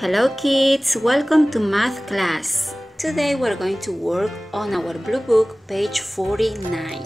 Hello kids, welcome to math class. Today we're going to work on our blue book page 49.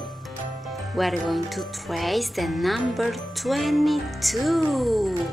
We're going to trace the number 22.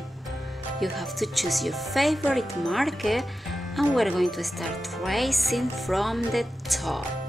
You have to choose your favorite marker and we're going to start tracing from the top.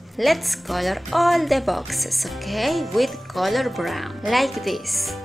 Let's color all the boxes, okay, with color brown, like this.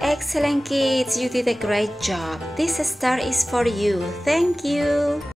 Excellent kids, you did a great job. This star is for you. Thank you.